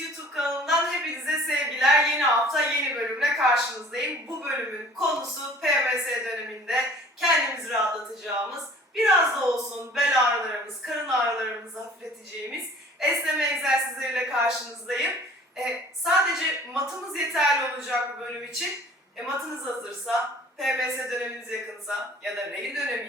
YouTube kanalından hepinize sevgiler. Yeni hafta yeni bölümle karşınızdayım. Bu bölümün konusu PMS döneminde kendimizi rahatlatacağımız, biraz da olsun bel ağrılarımız, karın ağrılarımızı hafifleteceğimiz esneme egzersizleriyle karşınızdayım. E, sadece matımız yeterli olacak bu bölüm için. E, matınız hazırsa, PMS döneminiz yakınsa ya da regl dönemi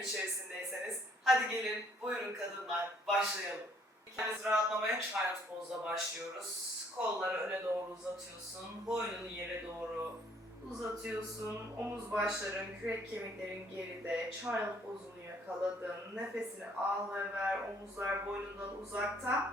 içerisindeyseniz hadi gelin buyurun kadınlar başlayalım. Kendimizi rahatlamaya child pose'la başlıyoruz. Kolları öne doğru uzatıyorsun. Boynunu yere doğru uzatıyorsun. Omuz başların, kürek kemiklerin geride. Child pose'unu yakaladın. Nefesini al ve ver. Omuzlar boynundan uzakta.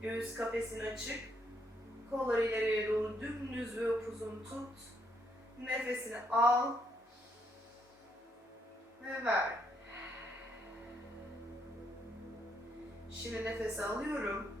Göğüs kafesin açık. Kolları ileriye doğru dümdüz ve upuzun tut. Nefesini al ve ver. Şimdi nefes alıyorum.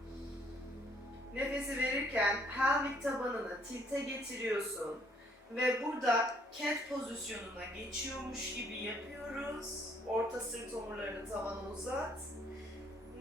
Nefesi verirken pelvik tabanını tilte getiriyorsun. Ve burada cat pozisyonuna geçiyormuş gibi yapıyoruz. Orta sırt omurlarını tavana uzat.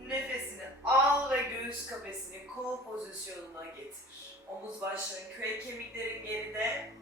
Nefesini al ve göğüs kafesini kol pozisyonuna getir. Omuz başların kürek kemiklerin geride.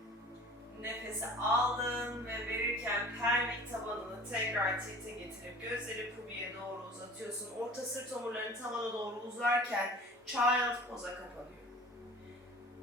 Nefesi aldın ve verirken pelvik tabanını tekrar tilte getirip gözleri pubiye doğru uzatıyorsun. Orta sırt omurlarını tavana doğru uzarken child pose'a kapanıyor.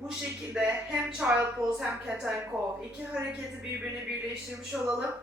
Bu şekilde hem child pose hem cat and cow iki hareketi birbirine birleştirmiş olalım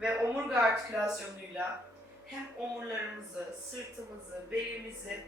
ve omurga artikülasyonuyla hem omurlarımızı, sırtımızı, belimizi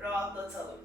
rahatlatalım.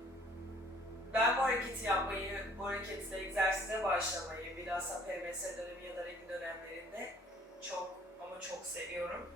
Ben bu hareketi yapmayı, bu hareketle egzersize başlamayı bilhassa PMS dönemi ya da regl dönemlerinde çok ama çok seviyorum.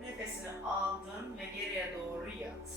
Nefesini aldın ve geriye doğru yat.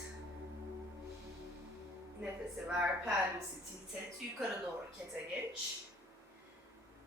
Nefesi ver, pelvisi tilt yukarı doğru kete geç.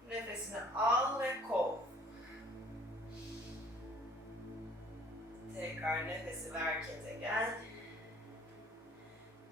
Nefesini al ve kov. Tekrar nefesi ver, kete gel.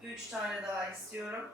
Üç tane daha istiyorum.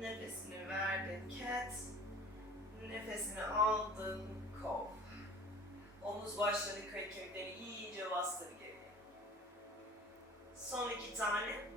Nefesini verdin, cat. Nefesini aldın, kov. Omuz başları kürek kemiklerini iyice bastır geriye. Son iki tane.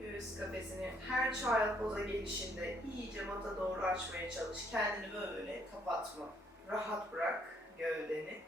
Göğüs kafesini her child poza gelişinde iyice mata doğru açmaya çalış. Kendini böyle kapatma. Rahat bırak gövdeni.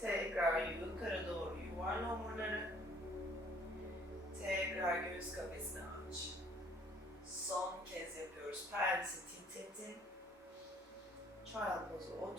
Tekrar yukarı doğru yuvarla omurları. Tekrar göğüs kafesini aç.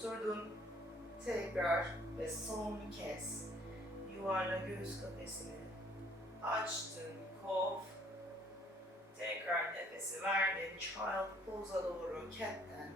Oturdun. Tekrar ve son kez yuvarla göğüs kafesini. Açtın, kov. Tekrar nefesi verdin. Child poza doğru cat'ten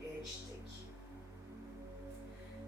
geçtik.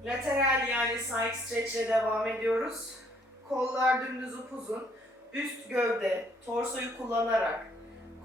Lateral yani side stretch devam ediyoruz. Kollar dümdüz upuzun. Üst gövde, torsoyu kullanarak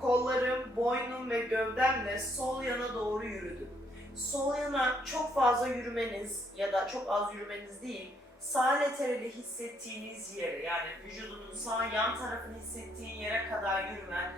kollarım, boynum ve gövdemle sol yana doğru yürüdüm. Sol yana çok fazla yürümeniz ya da çok az yürümeniz değil, sağ laterali hissettiğiniz yere yani vücudunun sağ yan tarafını hissettiğin yere kadar yürümen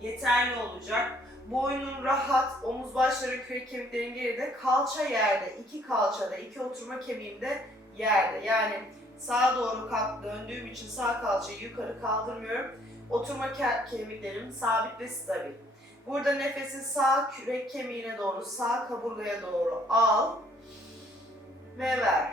yeterli olacak. Boynun rahat, omuz başları kürek kemiklerin geride, kalça yerde, iki kalçada, iki oturma kemiğimde yerde. Yani sağa doğru kalk döndüğüm için sağ kalçayı yukarı kaldırmıyorum. Oturma ke- kemiklerim sabit ve stabil. Burada nefesi sağ kürek kemiğine doğru, sağ kaburgaya doğru al ve ver.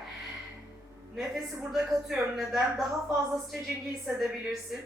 Nefesi burada katıyorum. Neden? Daha fazla stretching'i hissedebilirsin.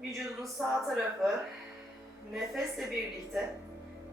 Vücudun sağ tarafı nefesle birlikte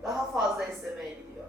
daha fazla esnemeye gidiyor.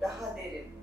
Daha derin.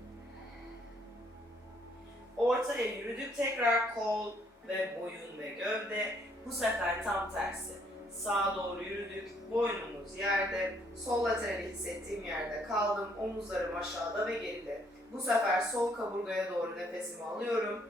Ortaya yürüdük. Tekrar kol ve boyun ve gövde. Bu sefer tam tersi. Sağa doğru yürüdük. Boynumuz yerde. Sol laterali hissettiğim yerde kaldım. Omuzlarım aşağıda ve geride. Bu sefer sol kaburgaya doğru nefesimi alıyorum.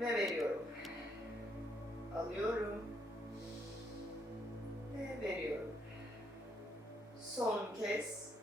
Ve veriyorum. Alıyorum. Ve veriyorum. Son kez.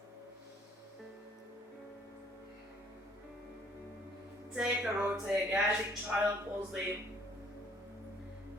Tekrar ortaya geldik. Child pose'dayım.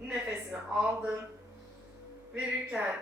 Nefesini aldın. Verirken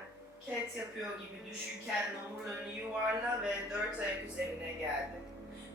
cat yapıyor gibi düşün. Kendi omurlarını yuvarla ve dört ayak üzerine geldin.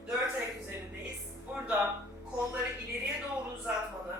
Dört ayak üzerindeyiz. Burada kolları ileriye doğru uzatmanı,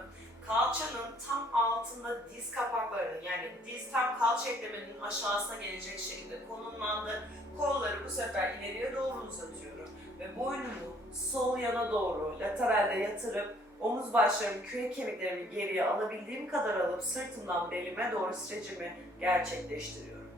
kalçanın tam altında diz kapaklarını yani diz tam kalça ekleminin aşağısına gelecek şekilde konumlandı. Kolları bu sefer ileriye doğru uzatıyorum ve boynumu sol yana doğru lateralde yatırıp omuz başlarımı, kürek kemiklerimi geriye alabildiğim kadar alıp sırtımdan belime doğru streçimi gerçekleştiriyorum.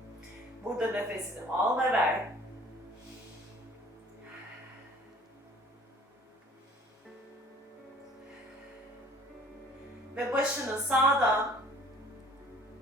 Burada nefesini al ve ver. Ve başını sağdan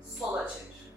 sola çevir.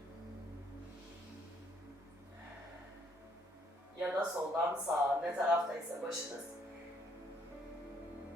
Ya da soldan sağa, ne taraftaysa başınız.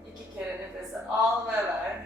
İki kere nefesi al ve ver.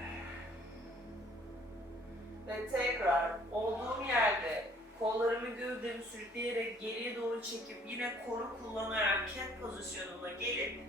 Ve tekrar olduğum yerde kollarımı gövdemi sürükleyerek geriye doğru çekip yine koru kullanarak cat pozisyonuna gelip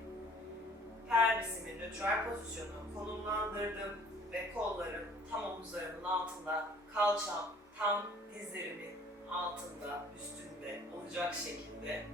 pelvisimi nötral pozisyonuna konumlandırdım ve kollarım tam omuzlarımın altında, kalçam tam dizlerimin altında, üstünde olacak şekilde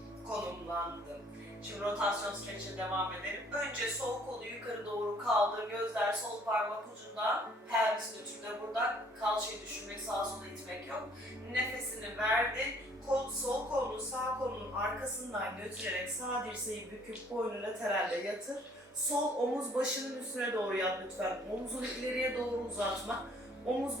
konumlandım. Şimdi rotasyon stretch'e devam edelim. Önce sol kolu yukarı doğru kaldır, gözler sol parmak ucunda, pelvis nötrde burada, kalçayı düşürmek, sağa sola itmek yok. Nefesini verdi, kol, sol kolunu sağ kolunun arkasından götürerek sağ dirseği büküp boynu lateralde yatır. Sol omuz başının üstüne doğru yat lütfen. Omuzunu ileriye doğru uzatma. Omuz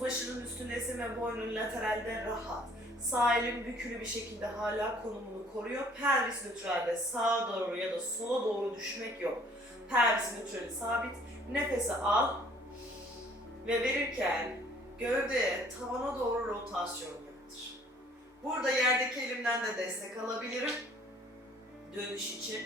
başının üstündesin ve boynun lateralde rahat. Sağ bükülü bir şekilde hala konumunu koruyor. Pelvis nötralde sağa doğru ya da sola doğru düşmek yok. Pelvis nötrali sabit. Nefesi al ve verirken gövdeye tavana doğru rotasyon yaptır. Burada yerdeki elimden de destek alabilirim. Dönüş için.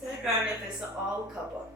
Tekrar nefesi al kapa.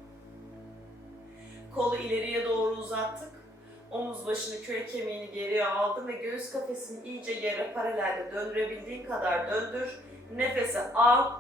Kolu ileriye doğru uzattık. Omuz başını kürek kemiğini geriye aldım ve göğüs kafesini iyice yere paralelde döndürebildiğin kadar döndür. Nefesi al.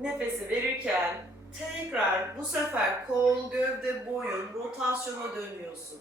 Nefesi verirken tekrar bu sefer kol, gövde, boyun rotasyona dönüyorsun.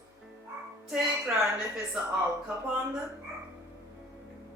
Tekrar nefesi al, kapandı.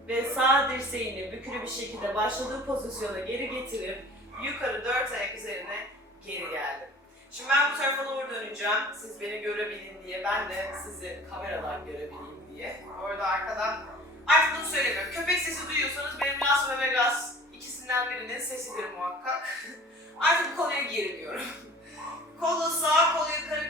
Ve sağ dirseğini bükülü bir şekilde başladığı pozisyona geri getirip yukarı dört ayak üzerine geri geldim. Şimdi ben bu tarafa doğru döneceğim. Siz beni görebilin diye. Ben de sizi kameradan görebileyim diye. Orada arkadan. Artık bunu söylemiyorum. Köpek sesi duyuyorsanız benim Las ve Vegas ikisinden birinin sesidir muhakkak. Artık bu konuya girmiyorum. Kolu sağ kolu yukarı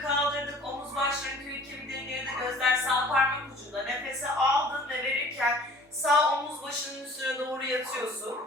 kaldırdık. Omuz başları kürek kemikleri geride gözler sağ parmak ucunda. Nefesi aldın ve verirken sağ omuz başının üstüne doğru yatıyorsun.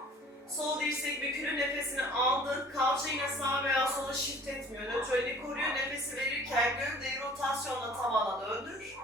Sol dirsek bükülü nefesini aldın. Kalça yine sağa veya sola shift etmiyor. Nötralini koruyor. Nefesi verirken gövdeyi rotasyonla tavana döndür.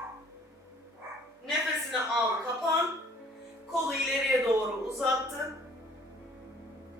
Nefesini al, kapan. Kolu ileriye doğru uzattın.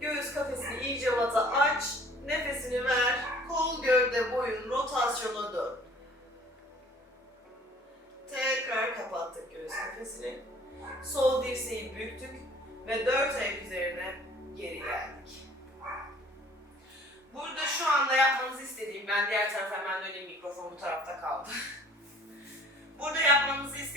Göğüs kafesini iyice vata aç. Nefesini ver. Kol, gövde, boyun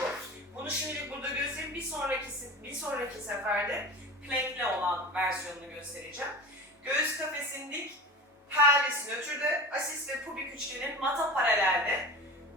Bu. Bunu şimdilik burada göstereyim. Bir sonraki, bir sonraki seferde plank'le olan versiyonunu göstereceğim. Göğüs kafesini dik, pelvis nötrde, asis ve pubik üçgenin mata paralelde.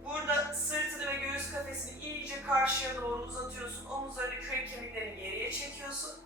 Burada sırtını ve göğüs kafesini iyice karşıya doğru uzatıyorsun. Omuzlarını, kürek kemiklerini geriye çekiyorsun.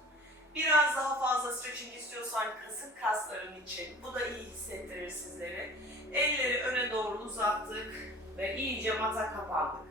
Biraz daha fazla stretching istiyorsan kasık kasların için. Bu da iyi hissettirir sizleri. Elleri öne doğru uzattık ve iyice mata kapandık.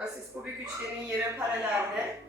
Asis pubik üçgenin yere paralelde.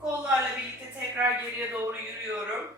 Kollarla birlikte tekrar geriye doğru yürüyorum.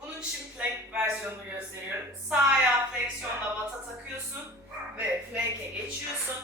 Bunun için plank versiyonunu gösteriyorum. Sağ ayağı fleksiyonla mata takıyorsun ve flank'e geçiyorsun.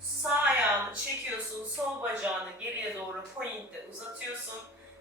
Sağ ayağını çekiyorsun, sol bacağını geriye doğru pointle uzatıyorsun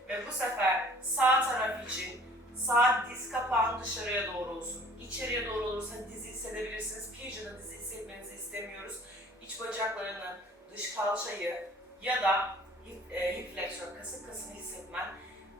ve bu sefer sağ taraf için sağ diz kapağın dışarıya doğru olsun. İçeriye doğru olursa dizi hissedebilirsiniz. Pigeon'ı dizi hissetmenizi istemiyoruz. İç bacaklarını, dış kalçayı ya da hip, e, hip flexion, kasık kasını hissetmen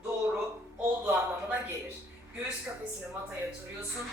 doğru olduğu anlamına gelir. Göğüs kafesini mataya yatırıyorsun.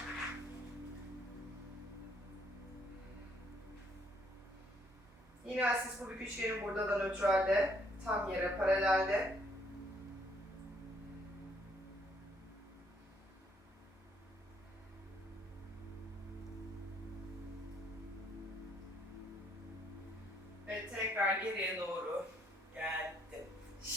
Yine asis kubik üçgeni burada da nötralde. Tam yere paralelde.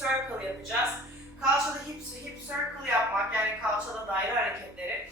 Circle yapacağız. Kalçada hip, hip circle yapmak yani kalçada daire hareketleri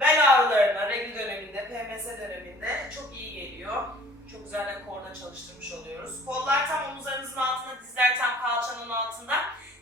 bel ağrılarına regl döneminde, PMS döneminde çok iyi geliyor. Çok güzel de korda çalıştırmış oluyoruz. Kollar tam omuzlarınızın altında, dizler tam kalçanın altında.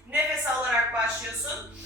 Nefes alarak başlıyorsun.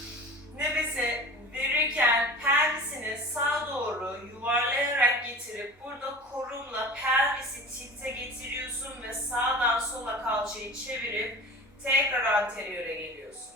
Nefesi verirken pelvisini sağa doğru yuvarlayarak getirip burada korumla pelvisi tilte getiriyorsun ve sağdan sola kalçayı çevirip tekrar anteriyöre geliyorsun.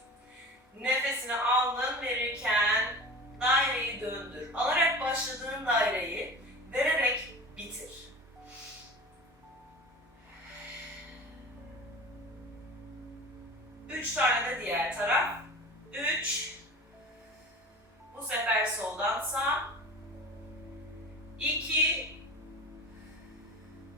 Nefesini aldın verirken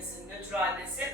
anteriöre gitmesin, nötraldesin.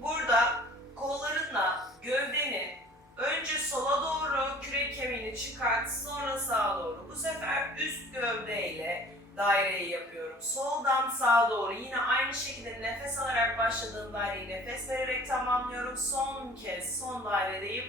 Burada kollarınla gövdeni Önce sola doğru kürek kemiğini çıkart, sonra sağa doğru. Bu sefer üst gövdeyle daireyi yapıyorum. Soldan sağa doğru yine aynı şekilde nefes alarak başladığım daireyi nefes vererek tamamlıyorum. Son kez son dairedeyim.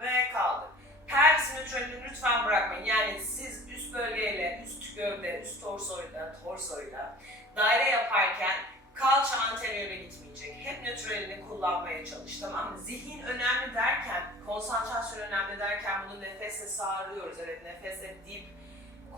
Ve kaldık. Pelvis nötralini lütfen bırakmayın. Yani siz üst bölgeyle, üst gövde, üst torsoyla, torsoyla daire yaparken kalça anteriöre gitmeyecek. Hep nötralini kullanmaya çalış tamam mı? Zihin önemli derken, konsantrasyon önemli derken bunu nefesle sağlıyoruz. Evet nefesle deep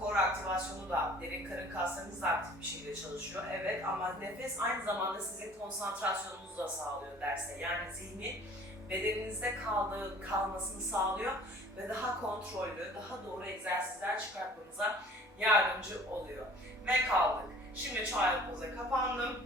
kor aktivasyonu da, derin karın kaslarınız da aktif bir şekilde çalışıyor. Evet ama nefes aynı zamanda sizin konsantrasyonunuzu da sağlıyor derste. Yani zihni bedeninizde kaldığı, kalmasını sağlıyor ve daha kontrollü, daha doğru egzersizler çıkartmanıza yardımcı oluyor. Ve kaldık. Şimdi child pose'a kapandım.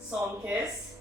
Son kez.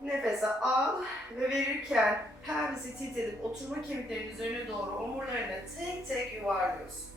Nefese al ve verirken pelvisi tilt edip oturma kemiklerinin üzerine doğru omurlarını tek tek yuvarlıyorsun.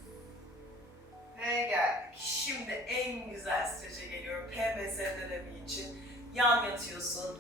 Ve geldik. Şimdi en güzel strece geliyorum. PMS dönemi için. Yan yatıyorsun.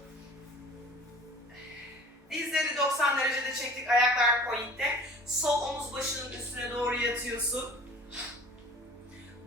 Dizleri 90 derecede çektik. Ayaklar pointte. Sol omuz başının üstüne doğru yatıyorsun.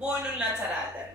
Boynun lateralde.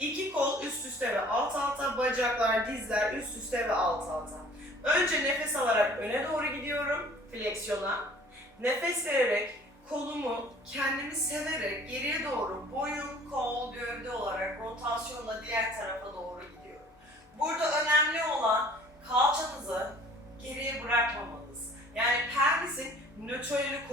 İki kol üst üste ve alt alta, bacaklar, dizler üst üste ve alt alta. Önce nefes alarak öne doğru gidiyorum, fleksiyona. Nefes vererek kolumu kendimi severek geriye doğru boyun, kol, gövde olarak rotasyonla diğer tarafa doğru gidiyorum.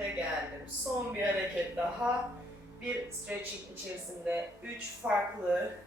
Ve geldim. Son bir hareket daha. Bir stretching içerisinde üç farklı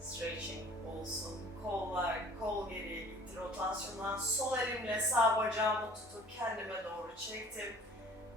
stretching olsun. Kollar, kol geriye gitti rotasyona. Sol elimle sağ bacağımı tutup kendime doğru çektim.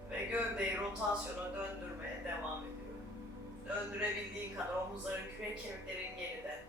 Ve gövdeyi rotasyona döndürmeye devam ediyorum. Döndürebildiğin kadar omuzların, kürek kemiklerin geride.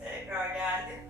Tekrar geldim.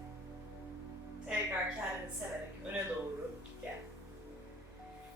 Tekrar kendini severek öne doğru gel.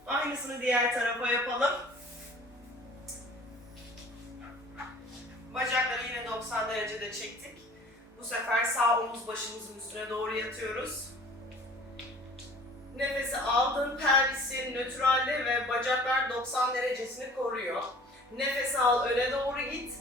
Aynısını diğer tarafa yapalım. Bacakları yine 90 derecede çektik. Bu sefer sağ omuz başımızın üstüne doğru yatıyoruz. Nefesi aldın, pelvisin nötralde ve bacaklar 90 derecesini koruyor. Nefes al, öne doğru git.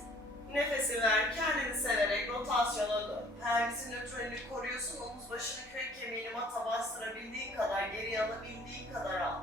Nefesi ver, kendini severek rotasyona dön. Pelvisin nötralini koruyorsun, omuz başını kök kemiğini mata bastırabildiğin kadar, geri alabildiğin kadar al.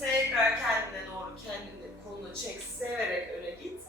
Tekrar kendine doğru, kendini kolunu çek, severek öne git.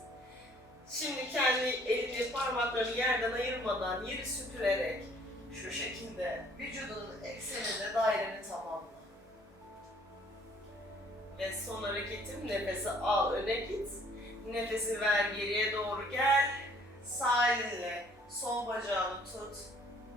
Şimdi kendi elini, parmaklarını yerden ayırmadan yeri süpürerek şu şekilde vücudunun ekseninde daireni tamamla. Ve son hareketim nefesi al öne git. Nefesi ver geriye doğru gel. Sağ elinle sol bacağını tut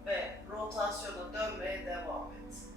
ve rotasyona dönmeye devam et.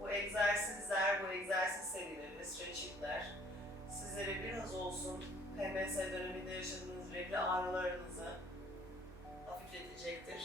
Bu egzersizler, bu egzersiz serileri, stretchingler sizlere biraz olsun PMS döneminde yaşadığınız regl ağrılarınızı hafifletecektir.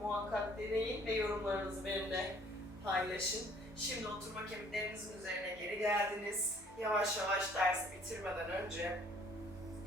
Muhakkak deneyin ve yorumlarınızı benimle paylaşın. Şimdi oturma kemiklerinizin üzerine geri geldiniz. Yavaş yavaş dersi bitirmeden önce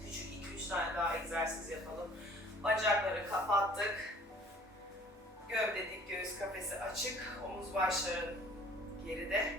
küçük 2-3 tane daha egzersiz yapalım. Bacakları kapattık. Gövde dik, göğüs kafesi açık, omuz başların geride.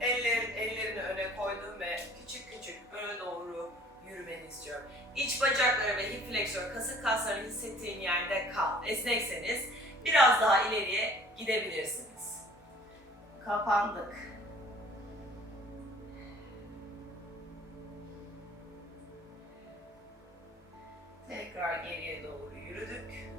Eller, ellerini öne koydum ve küçük küçük öne doğru yürümeni istiyorum. İç bacakları ve hip fleksör kasık kaslarını hissettiğin yerde kal. Esnekseniz biraz daha ileriye gidebilirsiniz. Kapandık. Tekrar geriye doğru yürüdük.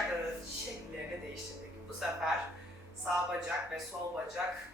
Bacakların şekillerini değiştirdik. Bu sefer sağ bacak ve sol bacak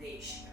değişimi.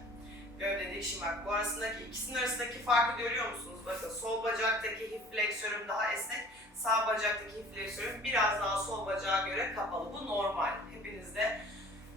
Gövde dik bak bu arasındaki ikisinin arasındaki farkı görüyor musunuz? Bakın sol bacaktaki hip fleksörüm daha esnek, sağ bacaktaki hip fleksörüm biraz daha sol bacağa göre kapalı. Bu normal. Hepinizde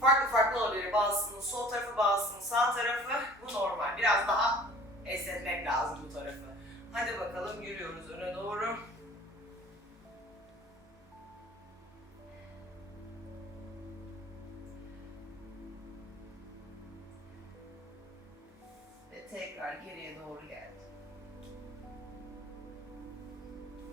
farklı farklı olabilir. Bazısının sol tarafı, bazısının sağ tarafı. Bu normal. Biraz daha esnetmek lazım bu tarafı. Hadi bakalım yürüyoruz öne doğru.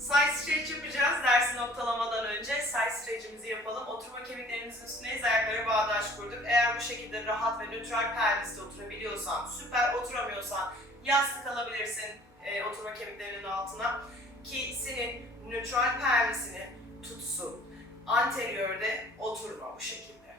Side stretch yapacağız dersi noktalamadan önce. Side stretch'imizi yapalım. Oturma kemiklerimizin üstündeyiz. Ayakları bağdaş kurduk. Eğer bu şekilde rahat ve nötral pelviste oturabiliyorsan, süper oturamıyorsan yastık alabilirsin e, oturma kemiklerinin altına. Ki senin nötral pelvisini tutsun. Anteriörde oturma bu şekilde.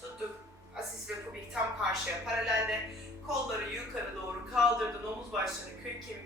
Tuttuk. Asis ve pubik tam karşıya paralelde. Kolları yukarı doğru kaldırdın, omuz başlarını, kök ittin.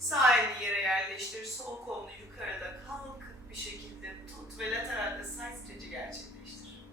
Sağ elini yere yerleştir, sol kolunu yukarıda kalkık bir şekilde tut ve lateralde side stretch'i gerçekleştir.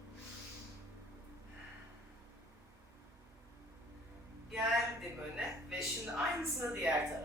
Geldim öne ve şimdi aynısını diğer tarafa.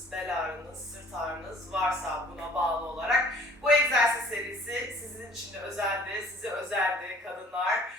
Ağrınız, bel ağrınız, sırt ağrınız varsa buna bağlı olarak bu egzersiz serisi sizin için de özeldi, size özeldi kadınlar.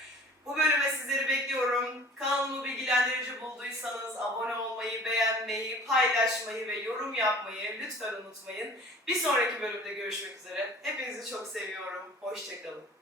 Bu bölüme sizleri bekliyorum. Kanalımı bilgilendirici bulduysanız abone olmayı, beğenmeyi, paylaşmayı ve yorum yapmayı lütfen unutmayın. Bir sonraki bölümde görüşmek üzere. Hepinizi çok seviyorum. Hoşçakalın.